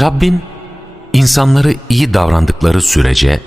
Rabbin insanları iyi davrandıkları sürece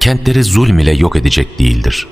kentleri zulm ile yok edecek değildir.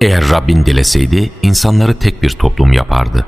Eğer Rabbin dileseydi insanları tek bir toplum yapardı.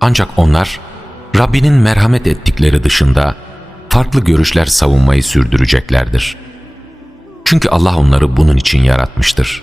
Ancak onlar Rabbinin merhamet ettikleri dışında farklı görüşler savunmayı sürdüreceklerdir. Çünkü Allah onları bunun için yaratmıştır.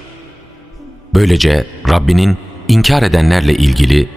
Böylece Rabbinin inkar edenlerle ilgili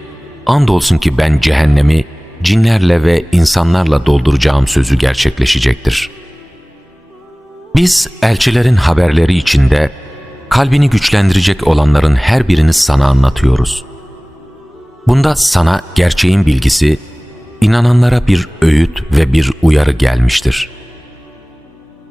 andolsun ki ben cehennemi cinlerle ve insanlarla dolduracağım sözü gerçekleşecektir. Biz elçilerin haberleri içinde kalbini güçlendirecek olanların her birini sana anlatıyoruz. Bunda sana gerçeğin bilgisi, inananlara bir öğüt ve bir uyarı gelmiştir.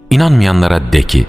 İnanmayanlara de ki,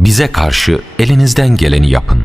bize karşı elinizden geleni yapın.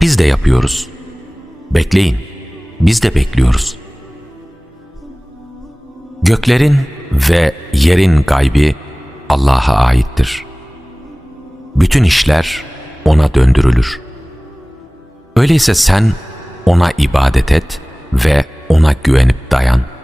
Biz de yapıyoruz. Bekleyin, biz de bekliyoruz. Göklerin ve yerin gaybi Allah'a aittir. Bütün işler O'na döndürülür. Öyleyse sen O'na ibadet et ve O'na güvenip dayan.''